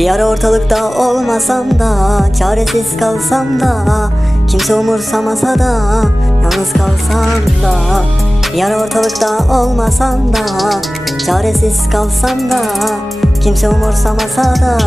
Bir ara ortalıkta olmasam da Çaresiz kalsam da Kimse umursamasa da Yalnız kalsam da. Bir ara ortalıkta olmasam da Çaresiz kalsam da Kimse umursamasa da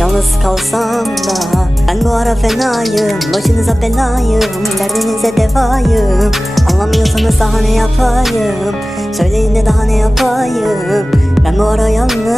Yalnız kalsam da. Ben bu ara fenayım Başınıza belayım Derdinize devayım. Anlamıyorsanız daha ne yapayım? Söyleyin de daha ne yapayım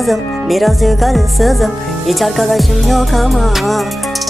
yalnızım Biraz yukarısızım Hiç arkadaşım yok ama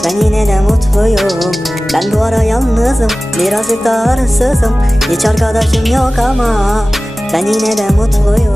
Ben yine de mutluyum. Ben bu ara yalnızım Birazcık da arsızım Hiç arkadaşım yok ama Ben yine de mutluyum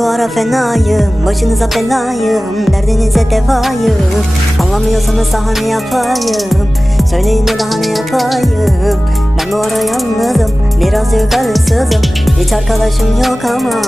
bu ara fenayım, başınıza belayım Derdinize devayım. Anlamıyorsanız daha ne yapayım? Söyleyin de daha ne yapayım? Ben bu ara yalnızım, biraz yukarısızım. Hiç arkadaşım yok ama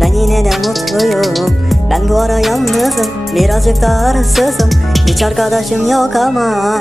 Ben yine de mutluyum. Ben bu ara yalnızım, birazcık da arsızım Hiç arkadaşım yok ama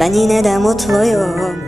Ben yine de mutluyum